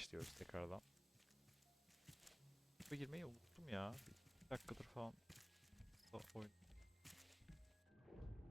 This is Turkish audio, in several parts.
başlıyoruz tekrardan. Bu girmeyi unuttum ya. Bir dakikadır falan. da Oyun.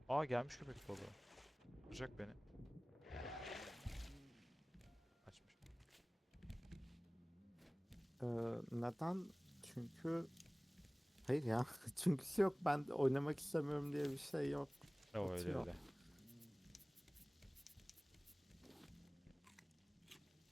Aa gelmiş köpek balığı. Vuracak beni. Kaçmış. Ee, neden? Çünkü hayır ya. Çünküsü yok. Ben oynamak istemiyorum diye bir şey yok. O öyle Atıyor. öyle.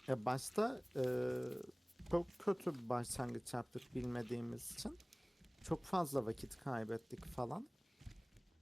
Ya başta e, çok kötü bir başlangıç yaptık bilmediğimiz için. Çok fazla vakit kaybettik falan.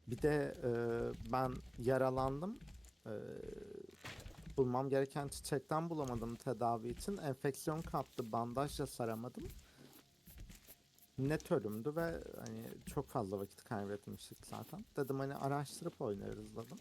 Bir de e, ben yaralandım. E, bulmam gereken çiçekten bulamadım tedavi için. Enfeksiyon kaptı, bandajla saramadım. Net ölümdü ve hani çok fazla vakit kaybetmiştik zaten. Dedim hani araştırıp oynarız dedim.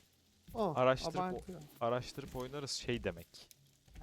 Oh, Araştırıp abartıyor. Araştırıp oynarız şey demek.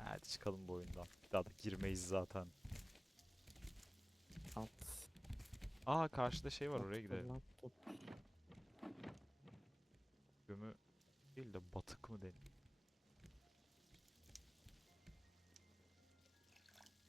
Hadi çıkalım bu oyundan. Bir daha da girmeyiz zaten. Alt. Aa karşıda şey var oraya gidelim. Laptop. Gömü değil de batık mı deniyor?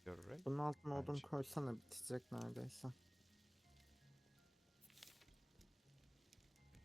Görerek. Bunun altına odun Bence. koysana bitecek neredeyse.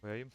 Koyayım.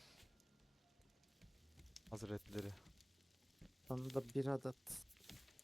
Hazretleri. Bana da bir adet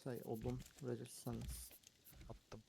şey odun verirseniz. Attım.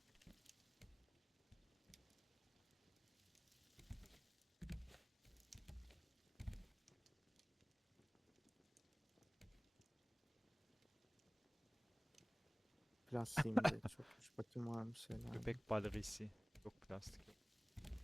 Plastiğim de çokmuş. Bakayım var mı şeyler. Köpek balığısı. Yok plastik yok.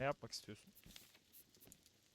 Ne yapmak istiyorsun?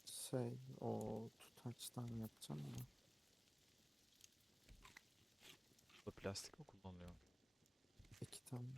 Şey o tutaçtan yapacağım da. Bu plastik mi kullanılıyor? İki tane.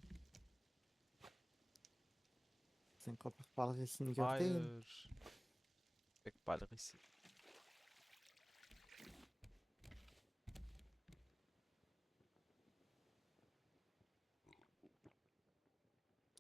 Sen köpek balığısını gördün. Hayır. Köpek balığısı.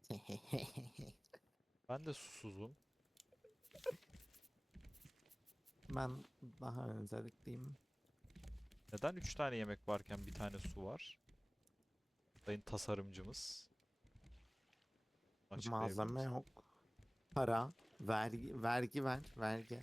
Ben de susuzum. ben daha öncelikliyim. Neden 3 tane yemek varken bir tane su var? Sayın tasarımcımız. Malzeme yok. Para, vergi, vergi ver, vergi.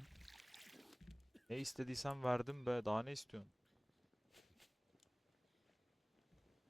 Ne istediysen verdim be. Daha ne istiyorsun?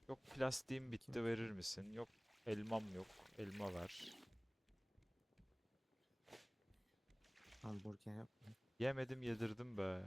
Yok plastiğim bitti verir misin? Yok elmam yok. Elma ver. Hamburger yap. Yemedim yedirdim be.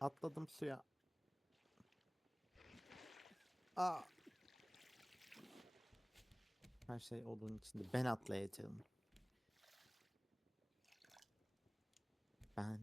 Atladım suya. Aa. Her şey odun içinde. Ben atlayacağım. Ben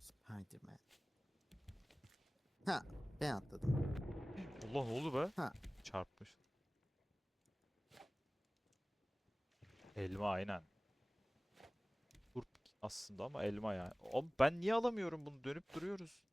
Spiderman. Ha, ben atladım. Allah ne oldu be? Ha. Çarpmış. Elma aynen. Turp aslında ama elma yani. Oğlum ben niye alamıyorum bunu? Dönüp duruyoruz.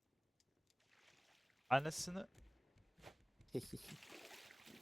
Annesini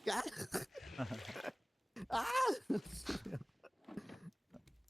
Gel. Aa!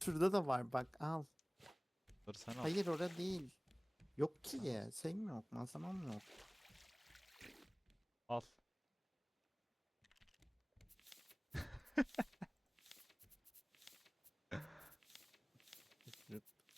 Şurada da var bak al. Bunları sen al. Hayır orada değil. Yok ki ya. Şeyim yok. Malzemem yok. Al.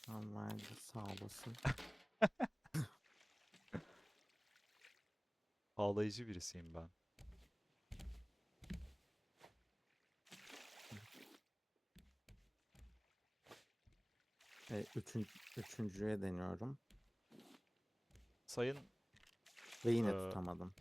Verdi sağ olasın. Ağlayıcı birisiyim ben. E, üçün, üçüncüye deniyorum. Sayın Ve yine Ee, tutamadım.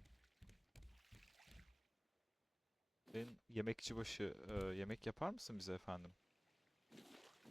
sayın yemekçi başı e, yemek yapar mısın bize efendim?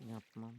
Yapmam.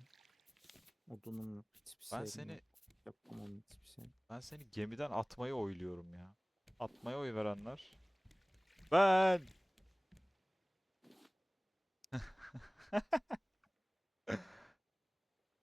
Odunum yok. Hiçbir Ben şeyim seni yok. Yapamam hiçbir şey. ben seni gemiden atmayı oyluyorum ya. Atmaya oy verenler. Ben.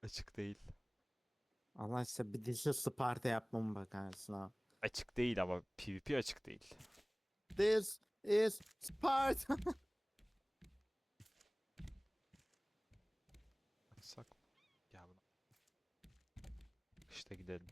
Açık değil. Allah işte bir dişi Sparta yapmamı bakarsın ha. Açık değil ama PvP açık değil. This is Sparta. Açsak mı? Gel buna. İşte gidelim.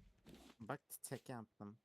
Bak çiçek yaptım.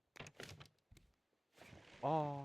Aa.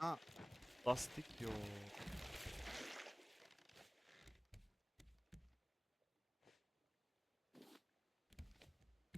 Aa. Lastik yok.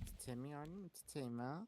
Titemi gördün mü titemi?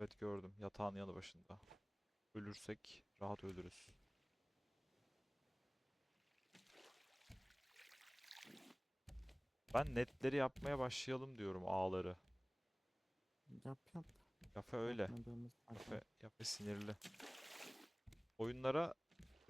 Evet gördüm. Yatağın yanı başında. Ölürsek rahat ölürüz. Ben netleri yapmaya başlayalım diyorum ağları. Yap yap. Yafe öyle. Yafe, Yafe sinirli. Oyunlara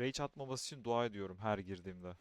rage atmaması için dua ediyorum her girdiğimde.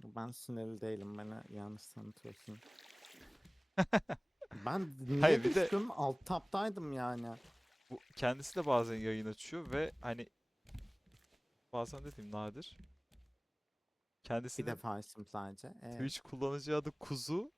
Ben sinirli değilim. Bana yanlış tanıtıyorsun. ben niye Hayır, bir de- düştüm? Alt taptaydım yani. Bu kendisi de bazen yayın açıyor ve hani bazen dediğim nadir. Bir Kendisinin defa açtım sadece. Ee, Twitch kullanıcı adı Kuzu.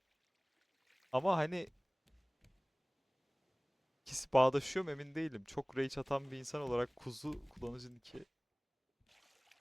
Ama hani ikisi bağdaşıyor mu emin değilim. Çok rage atan bir insan olarak Kuzu kullanıcı ki.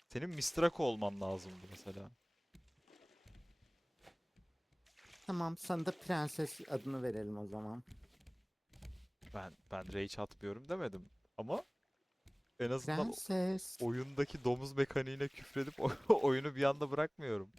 Senin Mr. Ako olman lazımdı mesela. tamam sana da prenses adını verelim o zaman. Ben ben rage atmıyorum demedim. Ama en azından Prenses. oyundaki domuz mekaniğine küfredip oyunu bir anda bırakmıyorum.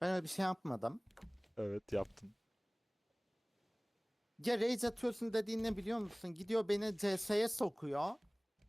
Ben öyle bir şey yapmadım. Evet yaptın. Ya rage atıyorsun dediğin ne biliyor musun? Gidiyor beni CS'ye sokuyor.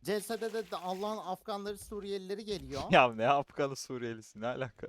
CS'de de de Allah'ın Afganları Suriyelileri geliyor. Ya ne Afganı Suriyelisi ne alaka?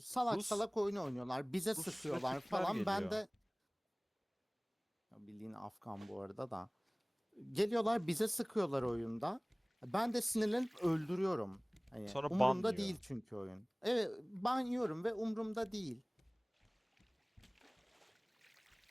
Salak Rus- salak oyun oynuyorlar. Bize Rus sıkıyorlar rakipler falan. Ben geliyor. de Ya bildiğin Afgan bu arada da. Geliyorlar bize sıkıyorlar oyunda. Ben de sinirlenip öldürüyorum. Hani Sonra umurumda banlıyor. değil çünkü oyun. Evet banlıyorum ve umurumda değil.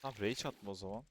Tamam rage atma o zaman.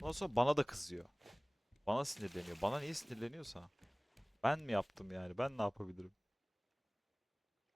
Ondan sonra bana da kızıyor. Bana sinirleniyor. Bana niye sinirleniyorsa. Ben mi yaptım yani? Ben ne yapabilirim?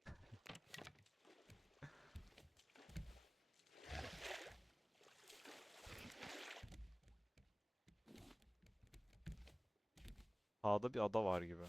Sağda bir ada var gibi.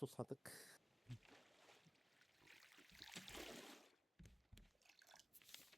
Susadık.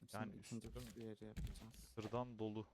Şimdi Yani ikinci üstüm- bir yeri yapacağız. Sırdan dolu.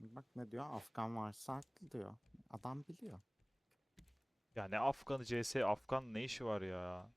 Bak ne diyor? Afgan varsa haklı diyor. Adam biliyor. Ya ne Afgan'ı CS Afgan ne işi var ya?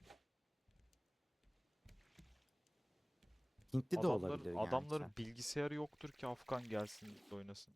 Hintli de Adamların, olabilir gerçi. adamların bilgisayarı yoktur ki Afgan gelsin oynasın.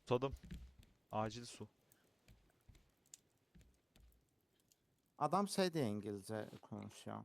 Susadım. Acil su. Adam şey de İngilizce konuşuyor.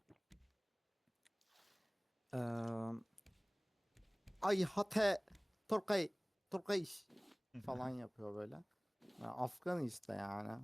Eee Ay hate Turkay Turkay falan yapıyor böyle. Ya, Afgan işte yani.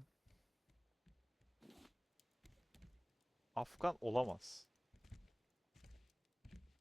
Afgan olamaz.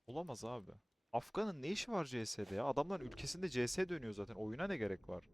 Olamaz abi. Afgan'ın ne işi var CS'de ya? Adamların ülkesinde CS dönüyor zaten. Oyuna ne gerek var?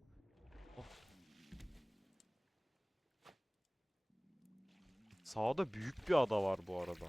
Sağda büyük bir ada var bu arada.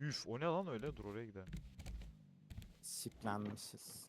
Üf o ne lan öyle? Dur oraya gidelim. Siplenmişiz.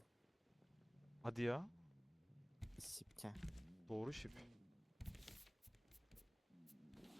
Hadi ya. Sipke. Doğru şip.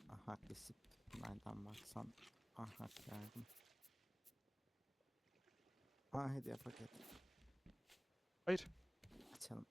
Ahaklı sip. Nereden baksan ahak geldim. Aa hediye paket. Hayır. Açalım.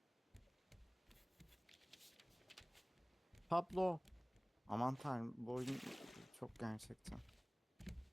Pablo. Aman tanrım bu oyun çok gerçekçi.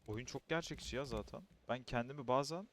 Oyun çok gerçekçi ya zaten. Ben kendimi bazen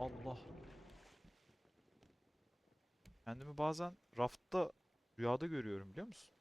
Allah kendimi bazen rafta rüyada görüyorum biliyor musun?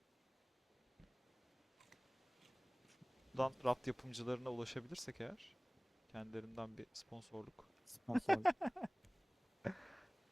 Buradan raft yapımcılarına ulaşabilirsek eğer kendilerinden bir sponsorluk. Sponsor.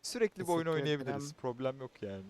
Sürekli bir oyun Teşekkür oynayabiliriz. Problem yok yani.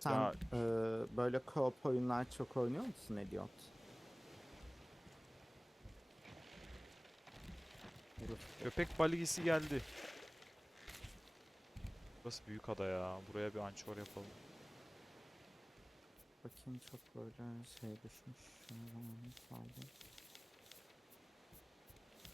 Sen Ya- eee, böyle co-op oyunlar çok oynuyor musun Elliot? Köpek balıgisi geldi. Burası büyük ada ya. Buraya bir ançor yapalım. Bakayım çok böyle şey düşmüş. Şunu zamanı kaldı.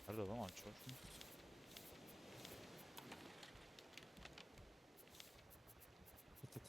Nerede lan ançor?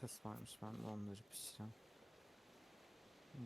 Patates varmış ben de onları pişireceğim. Hı.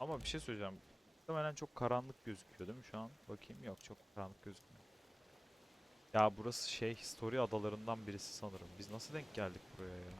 Ama bir şey söyleyeceğim. Muhtemelen çok karanlık gözüküyor değil mi şu an? Bakayım yok çok karanlık gözükmüyor. Ya burası şey Story adalarından birisi sanırım. Biz nasıl denk geldik buraya ya?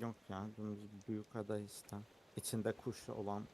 Yok ya dümdüz büyük ada işte. İçinde kuş olan.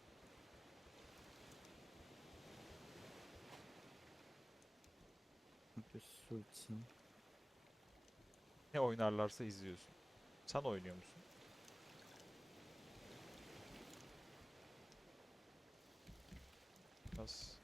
Bir su için. Ne oynarlarsa izliyorsun. Sen oynuyor musun? Biraz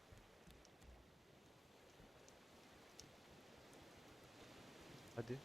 Hadi.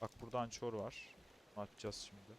Bak burada ançor var. Atacağız şimdi.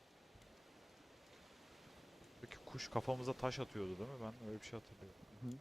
Kuş kafamıza taş atıyordu değil mi? Ben öyle bir şey hatırlıyorum. Hı.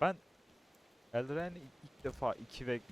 Ben Eldrain'e ilk defa 2 ve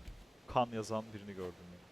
kan yazan birini gördüm yani.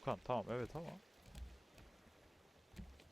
Kan tamam evet ama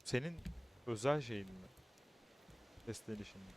senin özel şeyin mi? Seslenişin mi?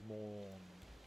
Mon,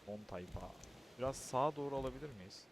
Mon tayfa. Biraz sağa doğru alabilir miyiz?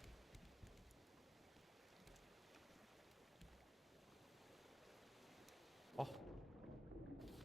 Ah.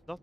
Dat.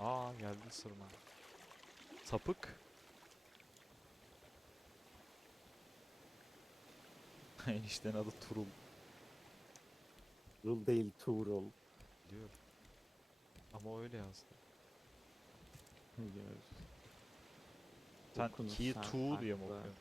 Aa geldi sırma. Sapık. Eniştenin adı Turul Rul değil Tuğrul. diyor. Ama öyle yazdı. Hayır. Sen Okunuşlar Key Two diye mi farklı. okuyorsun?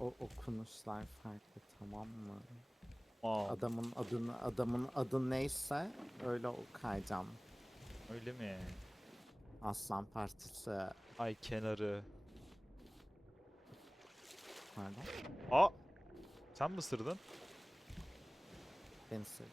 O okunuşlar farklı tamam mı? Aa, Adamın adını adamın adı neyse öyle okuyacağım. öyle mi? Aslan Partisi Ay kenarı. pardon. Aa! Sen mi ısırdın? Ben ısırdım.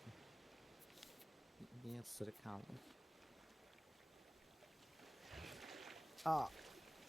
Bir ısırık aldım. Aa!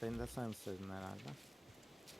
Beni de sen ısırdın herhalde.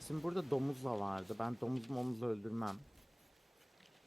Şimdi burada domuz da vardı. Ben domuz momuz öldürmem.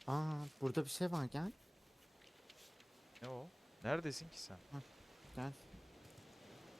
Aa, burada bir şey var gel. Ne o? Neredesin ki sen? Gel.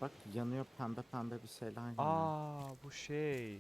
Bak yanıyor pembe pembe bir şeyler yanıyor. Aa bu şey.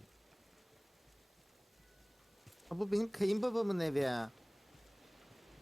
Aa, bu benim kayınbabamın evi.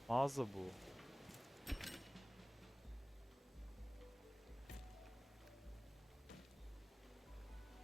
Mağaza bu.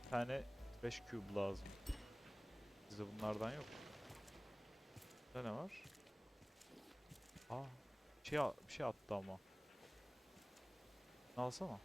Tane trash cube lazım. Bizde bunlardan yok. Burada ne var? Aa, bir şey, bir şey attı ama. Alsana.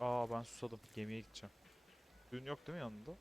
Aa ben susadım. Gemiye gideceğim. Suyun yok değil mi yanında?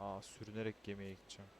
Aa sürünerek gemiye gideceğim.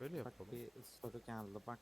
Böyle Bak yapalım. bir soru geldi bak.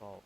Ol.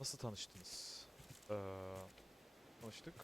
Nasıl tanıştınız? Ee, tanıştık.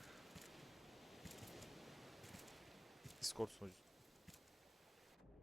Discord sunucu.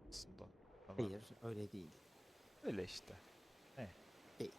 Aslında. Ama Hayır öyle değil. Öyle işte. Değil.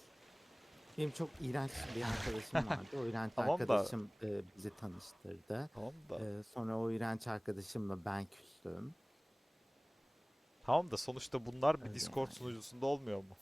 Benim çok iğrenç bir arkadaşım vardı. O iğrenç Tamam da- arkadaşım e, bizi tanıştırdı. Tamam da. E, sonra o iğrenç arkadaşımla ben küstüm. Tamam da sonuçta bunlar bir Öyle Discord yani. sunucusunda olmuyor mu?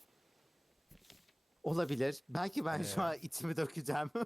Olabilir. Belki ben şu Ee. an içimi dökeceğim.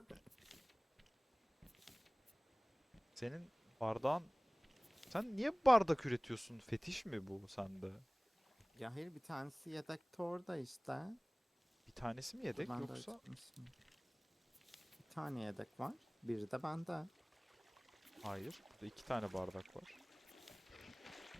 Senin bardağın... Sen niye bardak üretiyorsun? Fetiş mi bu sende? ya hayır bir tanesi yedekte orada işte. Bir tanesi mi yedek Ben de yoksa? açmışım. Bir tane yedek var. Biri de bende. Hayır. Burada iki tane bardak var.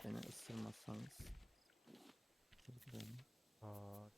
Beni ısırmasanız. Aa,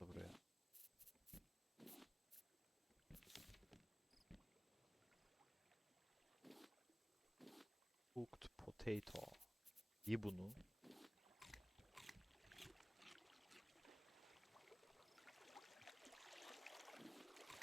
da buraya. Cooked potato. İyi bunu.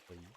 Ay.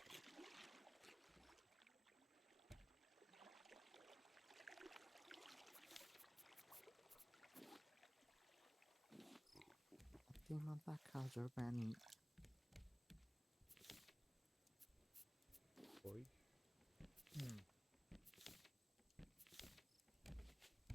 Demanda kaldır beni. Koy. Hmm.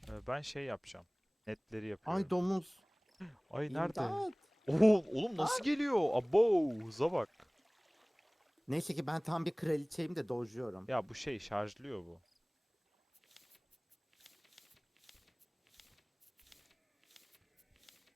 Ee, ben şey yapacağım. Netleri yapıyorum. Ay domuz. Ay nerede? İmdat. Oo, oğlum nasıl geliyor? Abo, hıza bak. Neyse ki ben tam bir kraliçeyim de dojuyorum. Ya bu şey şarjlıyor bu.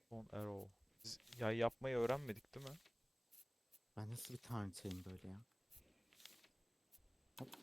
Son arrow. Biz yay yapmayı öğrenmedik değil mi? Ben nasıl bir tanrıçayım böyle ya? Hop.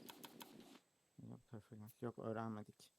Yok. Yok öğrenmedik.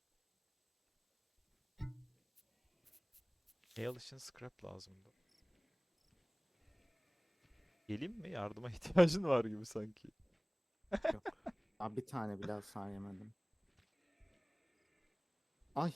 Nail için scrap lazımdı. Geleyim mi? Yardıma ihtiyacın var gibi sanki. Yok. Daha bir tane bile hasar yemedim. Ay.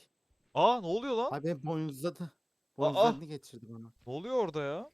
Aa ne oluyor lan? Ay beni boynuzladı. Boynuzlarını geçirdi bana. Ne oluyor orada ya?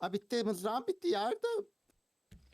Ay bitti mızrağım bitti yardım.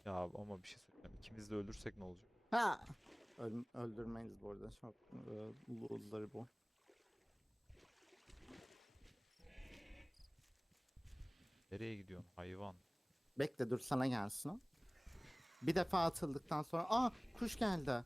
Ya ama bir şey söyleyeceğim. İkimiz de ölürsek ne olacak? Ha. Öl öldürmeyiz bu arada. Çok e, uzları bu. Nereye gidiyorsun hayvan? Bekle dur sana gelsin o. Bir defa atıldıktan sonra aa kuş geldi.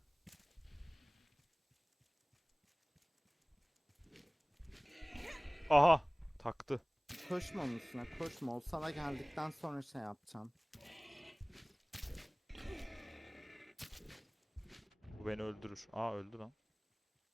Aha! Taktı. Koşma onun üstüne koşma. O sana geldikten sonra şey yapacağım. Bu beni öldürür. Aa öldü lan.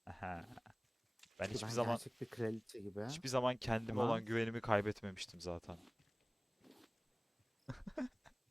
Aha. Ben hiçbir ben zaman gerçek bir kraliçe gibi. hiçbir zaman kendime Tamam. olan güvenimi kaybetmemiştim zaten.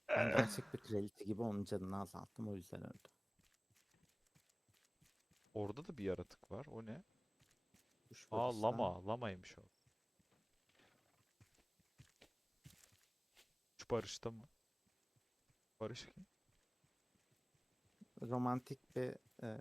Ben gerçek bir kraliçe gibi onun canını azalttım o yüzden öldü. Orada da bir yaratık var. O ne? Kuş Aa işte. lama. Lamaymış o. Şu barışta mı? Barış kim? Romantik bir eee,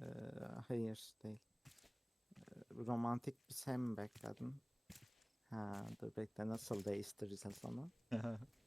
hayır değil. Romantik bir şey mi bekledin? Ha dur bekle nasıl değiştireceğiz onu?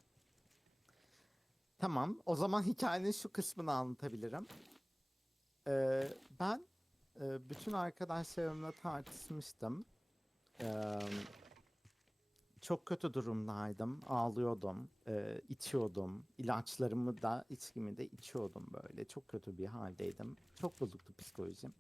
Tamam o zaman hikayenin şu kısmını anlatabilirim. Eee, ben eee, bütün arkadaşlarımla tartışmıştım. Eee, çok kötü durumdaydım. Ağlıyordum. eee, içiyordum. İlaçlarımı da içkimi de içiyordum böyle. Çok kötü bir haldeydim. Çok bozuktu psikolojim.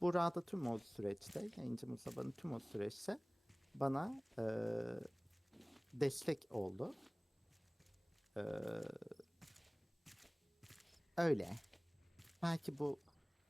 Buğra da tüm o süreçte, yayıncı Musaba'nın tüm o süreçte bana eee, destek oldu. Eee, öyle. Belki bu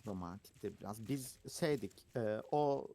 romantiktir biraz. Biz şeydik, eee, o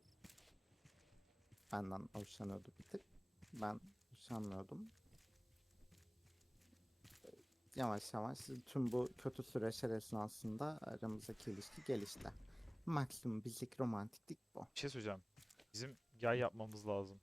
benden hoşlanıyordu bir tık. Ben hoşlanmıyordum. Yavaş yavaş tüm bu kötü süreçler esnasında aramızdaki ilişki gelişti. Maksimum bizlik romantiklik bu. Bir şey söyleyeceğim. Bizim yay yapmamız lazım.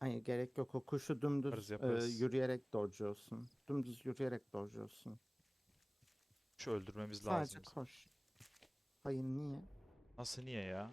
Hayır gerek yok o kuşu dümdüz Yaparız, e, yaparız. yürüyerek dojluyorsun. Dümdüz yürüyerek dojluyorsun. Şu öldürmemiz Sadece lazım. koş. Hayır niye? Nasıl niye ya?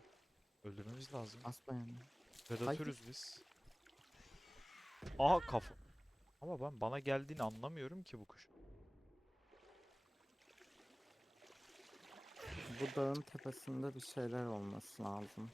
Öldürmemiz lazım. Asmayın. Predatörüz biz. Aha kafa. Ama ben bana geldiğini anlamıyorum ki bu kuş. Bu dağın tepesinde bir şeyler olması lazım.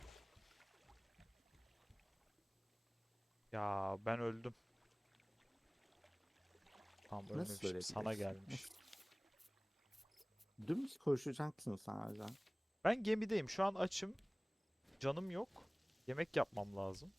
Ya ben öldüm. Nasıl ölmemişim. Sana gelmiş. Dümdüz koşacaksın sadece. Ben gemideyim. Şu an açım. Canım yok. Yemek yapmam lazım.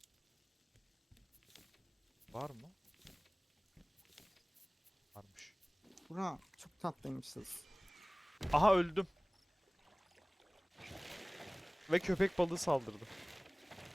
Var mı? Varmış. Bura çok tatlıymışız. Aha öldüm. Ve köpek balığı saldırdı.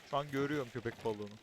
Şu an görüyorum köpek balığını.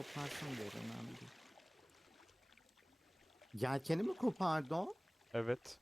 Koparsın diyor önemli değil. Yelkeni mi kopardı o? Evet.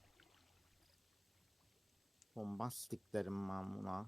Bombastik derim ben buna.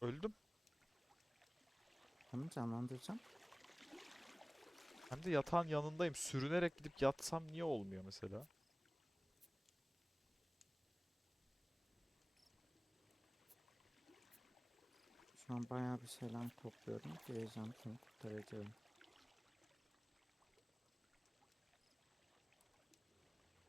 Öldüm. Onu canlandıracağım. Hem de yatağın yanındayım. Sürünerek gidip yatsam niye olmuyor mesela? Şu an bayağı bir şeyler topluyorum. Geleceğim seni kurtaracağım.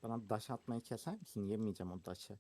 Bana daş atmayı keser misin? Yemeyeceğim o daşı.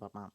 Babam.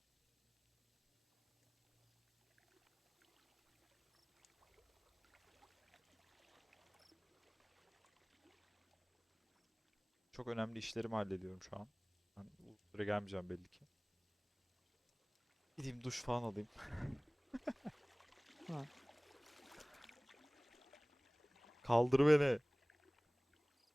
Çok önemli işlerimi hallediyorum şu an. Ben uzun gelmeyeceğim belli ki. Gideyim duş falan alayım. Ha. Kaldır beni.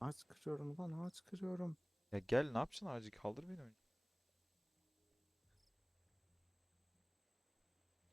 Ağaç kırıyorum lan ağaç kırıyorum. Ya gel ne yapacaksın acil kaldır beni önce.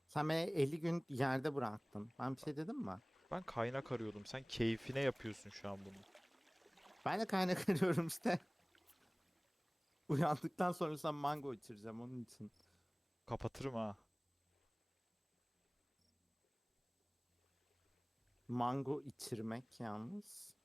Sen beni 50 gün yerde bıraktın. Ben bir şey dedim mi? Ben kaynak arıyordum. Sen keyfine yapıyorsun şu an bunu. Ben de kaynak arıyorum işte. Uyandıktan sonra sen mango içireceğim onun için. Kapatırım ha. Mango içirmek yalnız.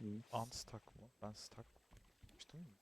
İyiymiş. Unstuck mı? Ben stuck yapmıştım mı?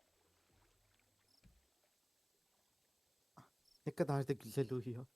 Ne kadar da güzel uyuyor.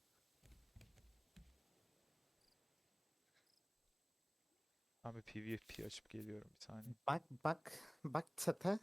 Bir PvP açıp geliyorum bir saniye. Bak bak bak çete.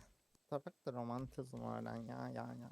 Bak da romantizm var lan ya ya ya.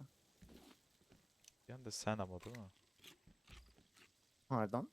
Bir anda sen ama değil mi? Pardon.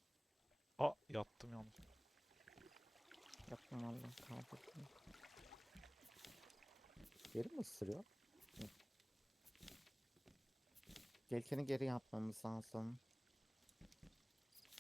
Aa yattım yanlış. Yapmam Allah kaldırdım. Geri mi ısırıyor? Yok. Gelkeni geri yapmamız lazım.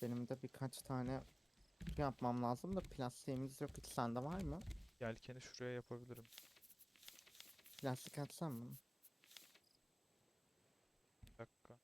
Benim de birkaç tane yapmam lazım da plastiğimiz yok. Hiç sende var mı? Yelkeni şuraya yapabilirim. Plastik atsam mı? Bir dakika.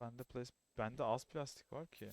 Bende plas bende az plastik var ki.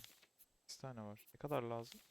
2 tane var. Ne kadar lazım?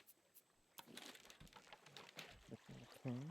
Bakayım.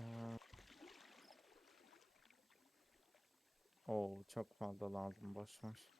Ee, Oo çok fazla lazım boş ver.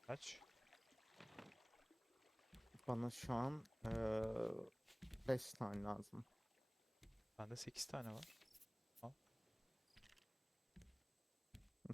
Kaç? Bana şu an 5 tane lazım. Bende 8 tane var.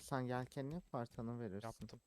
Sen yelkenini yap artanı verirsin. Yaptım.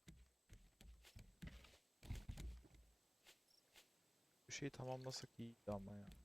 Bu şeyi tamamlasak iyiydi ama ya.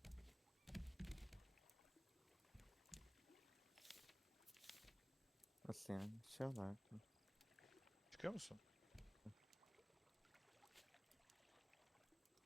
Nasıl yani? Şey olarak mı? Çıkıyor musun?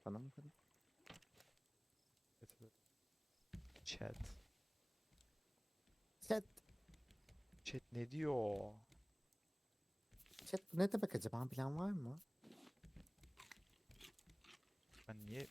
Bana mı evet. Chat. Chat, Chat ne diyor? chat bu ne demek acaba? Bilen var mı? Ben niye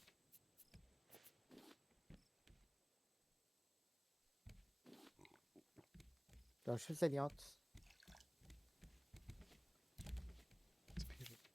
Görüşürüz Elliot. Spirit-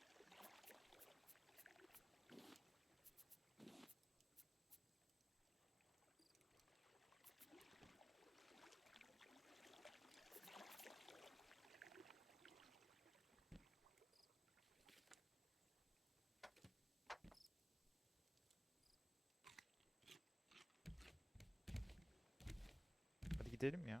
Hadi gidelim ya.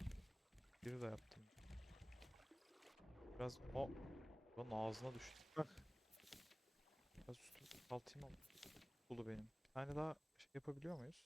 Bir de yaptım. Biraz o Buranın ağzına düştü. Bak. Biraz üstümü kaltayım ama. Dolu benim. Bir tane daha şey yapabiliyor muyuz?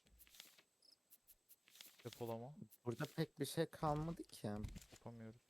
Depolama. Burada pek bir şey kalmadı ki. Yapamıyoruz.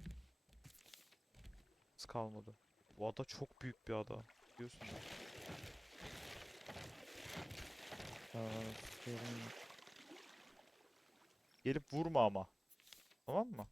Hiç kalmadı. Bu ada çok büyük bir ada. Biliyorsun. ya. Gelip vurma ama. Tamam mı?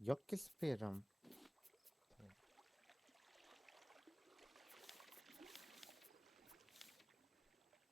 Yok ki spear'ım.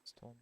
Stone.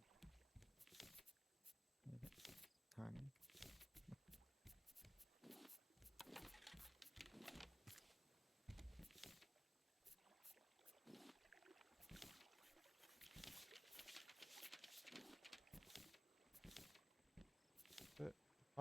Bir tane.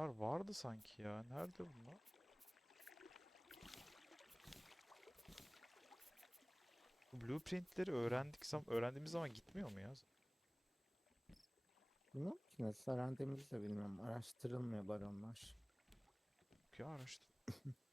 Bunlar vardı sanki ya. Nerede bunlar? Bu blueprintleri öğrendik zam öğrendiğimiz zaman gitmiyor mu ya? Bilmiyorum ki nasıl öğrendiğimizi de bilmiyorum. Araştırılmıyor baronlar. Yok ya araştır.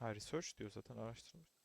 Ha research diyor zaten araştırmış.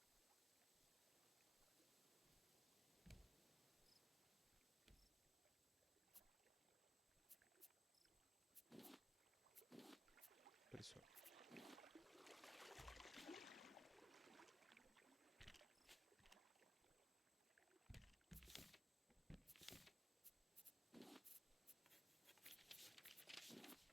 Research.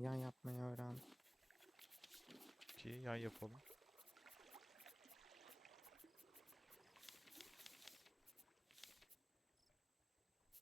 Yan yapmayı öğren. Ki yan yapalım.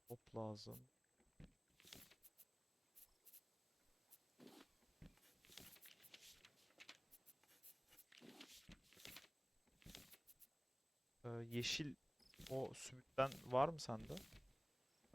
Hop lazım. Ee, yeşil o sümükten var mı sende?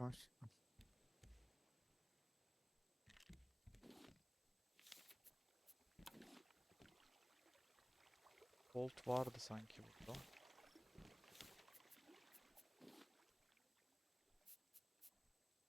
Var. Bolt vardı sanki burada.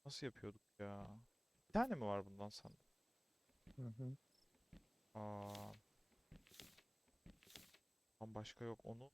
Nasıl yapıyorduk ya? Bir tane mi var bundan sende? Hı hı. Aa. Tam başka yok. Onu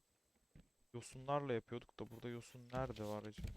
yosunlarla yapıyorduk da burada yosun nerede var acaba?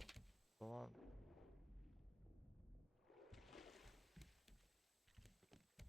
Burada var mı?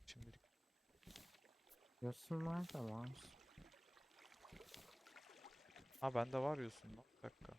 Şimdilik Yosunlar da var. Ha bende var yosun lan. Bir dakika.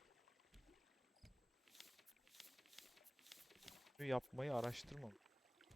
Yapmayı araştırmam.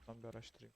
Ben bir araştırayım.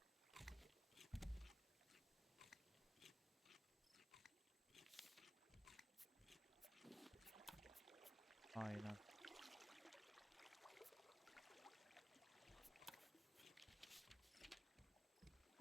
Aynen.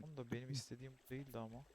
Onu da benim istediğim değildi ama.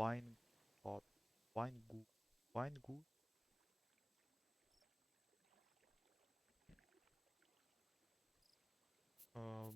Wine Aa, Wine Gu Wine Gu Aa,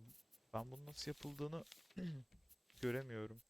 ben bunun nasıl yapıldığını göremiyorum.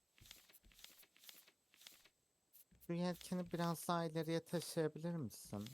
Şu yelkeni biraz daha ileriye taşıyabilir misin?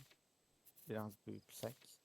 Biraz büyütsek.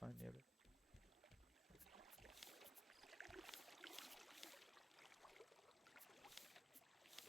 Aynı yere.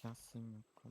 Kasayım yok.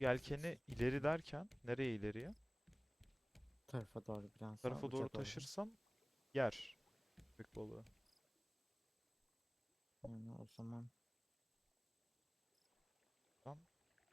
Yelkeni ileri derken nereye ileriye? Tarafa doğru biraz tarafa doğru taşırsam yer köpek balığı. Yani o zaman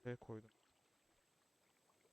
Buraya koydum.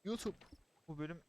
YouTube. Bu bölüm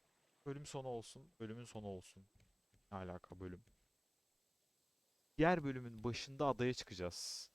bölüm sonu olsun. Bölümün sonu olsun. Ne alaka bölüm? Diğer bölümün başında adaya çıkacağız.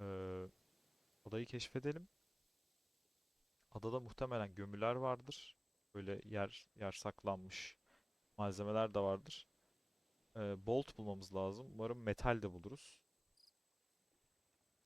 Ee, adayı keşfedelim. Adada muhtemelen gömüler vardır. Böyle yer yer saklanmış malzemeler de vardır. Ee, bolt bulmamız lazım. Umarım metal de buluruz.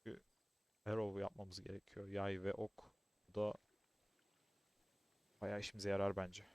Çünkü arrow yapmamız gerekiyor. Yay ve ok. Bu da bayağı işimize yarar bence.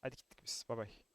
Hadi gittik biz. Bay bay.